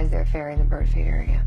is there a fairy in the bird feeder again?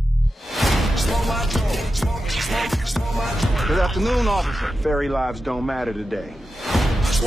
Good afternoon, officer. Fairy lives don't matter today. That's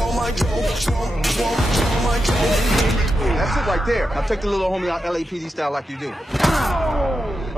it right there. Now take the little homie out LAPD style like you do.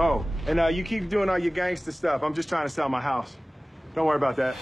Oh, and uh, you keep doing all your gangster stuff. I'm just trying to sell my house. Don't worry about that.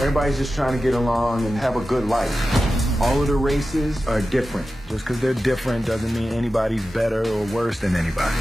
Everybody's just trying to get along and have a good life. All of the races are different. Just because they're different doesn't mean anybody's better or worse than anybody.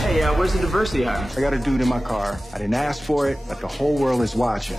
Hey, uh, where's the diversity hire? I got a dude in my car. I didn't ask for it, but the whole world is watching.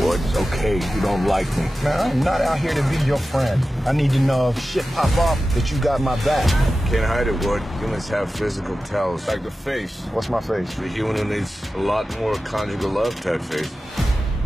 Ward, it's okay. You don't like me. Man, I'm not out here to be your friend. I need to know if shit pop off that you got my back. Can't hide it, Ward. Humans have physical tells. Like the face. What's my face? The human who needs a lot more conjugal love type face.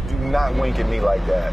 Do not wink at me like that.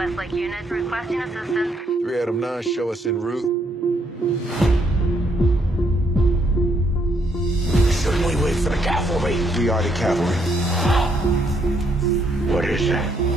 All Westlake units requesting assistance. 3 Adam 9, show us en route. Shouldn't we wait for the cavalry? We are the cavalry. What is that?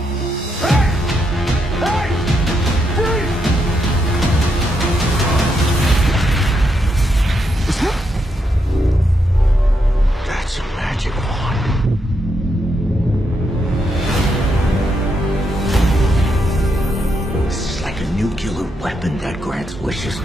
A weapon that grants wishes.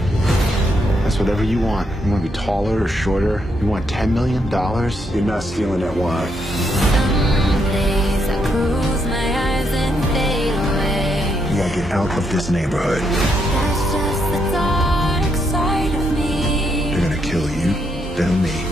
That's whatever you want. You want to be taller or shorter? You want $10 million? You're not stealing that wine. Days I close my eyes and fade away. You gotta get out of this neighborhood. That's just the dark side of me. They're gonna kill you, then me.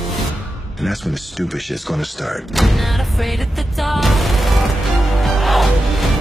And that's when the stupid shit's gonna start. Not afraid of the dark.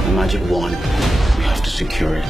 The magic wand. We have to secure it.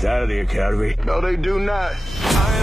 They don't teach that at the academy. No, they do not. i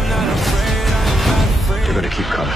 am They're gonna keep coming.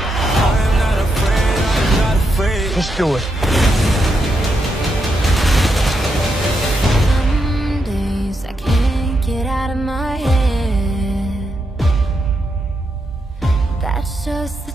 Let's do it. Some days I can't get out of my head. That's just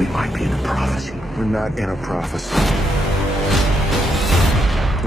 We might be in a prophecy. We're not in a prophecy.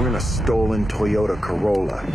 We're in a stolen Toyota Corolla.